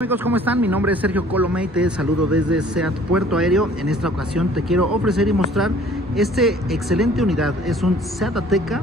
amigos, ¿cómo están? Mi nombre es Sergio Colomé y te saludo desde SEAT Puerto Aéreo. En esta ocasión te quiero ofrecer y mostrar este excelente unidad. Es un SEAT Ateca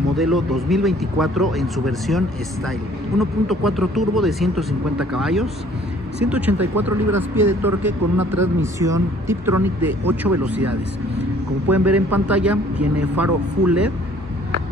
modelo 2024 en su versión Style. 1.4 turbo de 150 caballos, 184 libras-pie de torque con una transmisión Tiptronic de 8 velocidades. Como pueden ver en pantalla, tiene faro full LED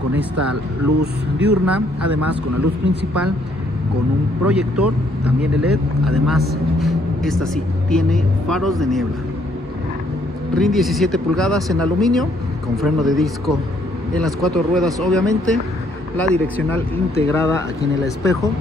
con esta luz diurna, además con la luz principal con un proyector, también el LED, además esta sí, tiene faros de niebla. RIN 17 pulgadas en aluminio, con freno de disco en las cuatro ruedas obviamente, la direccional integrada aquí en el espejo,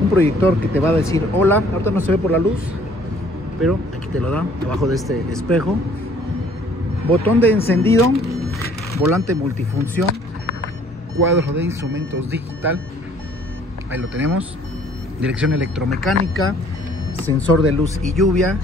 un proyector que te va a decir hola, ahorita no se ve por la luz, pero aquí te lo da, abajo de este espejo, botón de encendido, volante multifunción, cuadro de instrumentos digital, ahí lo tenemos. Dirección electromecánica sensor de luz y lluvia.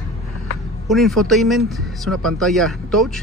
Un infotainment es una pantalla touch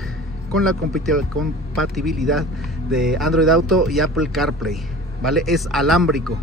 con la compatibilidad de Android Auto y Apple CarPlay vale es alámbrico.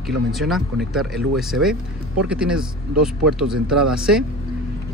Aquí lo menciona conectar el USB porque tienes dos puertos de entrada C.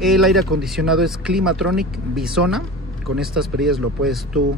El aire acondicionado es Climatronic Bisona con estas perillas lo puedes tú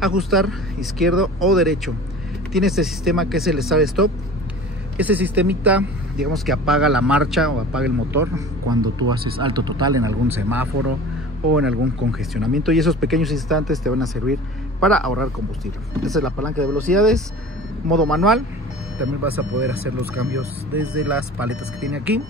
ajustar izquierdo o derecho. Tiene este sistema que es el Start Stop este sistemita, digamos que apaga la marcha o apaga el motor cuando tú haces alto total en algún semáforo o en algún congestionamiento y esos pequeños instantes te van a servir para ahorrar combustible. Esta es la palanca de velocidades, modo manual. También vas a poder hacer los cambios desde las paletas que tiene aquí.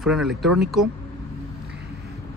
Freno electrónico.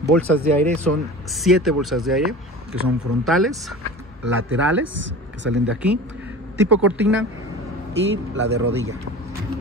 Bolsas de aire, son 7 bolsas de aire que son frontales, laterales, que salen de aquí. Tipo cortina, y la de rodilla.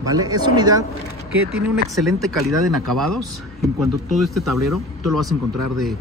¿Vale? Es unidad que tiene una excelente calidad en acabados. En cuanto a todo este tablero, tú lo vas a encontrar de,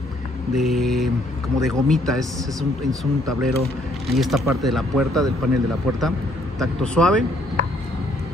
de como de gomita. Es, es, un, es, un, tablero y esta parte de la puerta, del panel de la puerta. Tacto suave.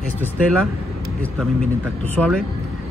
Esto es tela. Esto también viene en tacto suave.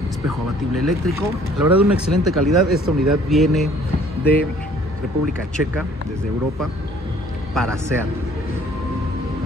Espejo abatible eléctrico. La verdad, una excelente calidad. Esta unidad viene de República Checa, desde Europa, para SEAT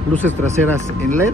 luces traseras en LED,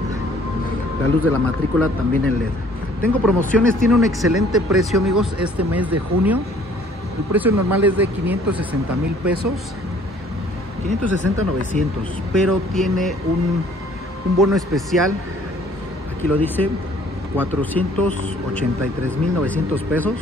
la luz de la matrícula también en LED. Tengo promociones, tiene un excelente precio amigos este mes de junio. El precio normal es de 560 mil pesos, 560 900, pero tiene un, un bono especial, aquí lo dice, 483 mil 900 pesos,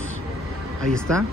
ahí está,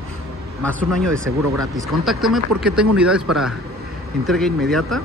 más un año de seguro gratis. Contáctame porque tengo unidades para entrega inmediata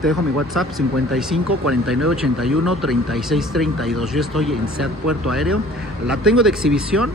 te dejo mi WhatsApp 55 49 81 36 32. Yo estoy en SEAT Puerto Aéreo. La tengo de exhibición.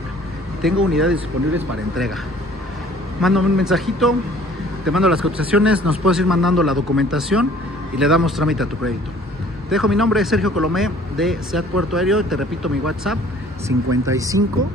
Tengo unidades disponibles para entrega. Mándame un mensajito. Te mando las cotizaciones. Nos puedes ir mandando la documentación y le damos trámite a tu crédito. Te dejo mi nombre, es Sergio Colomé de SEAT Puerto Aéreo. Te repito mi WhatsApp 55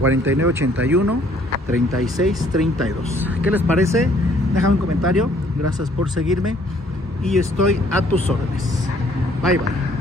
49 81 36 32. ¿Qué les parece? Déjame un comentario. Gracias por seguirme y estoy a tus órdenes. Bye bye.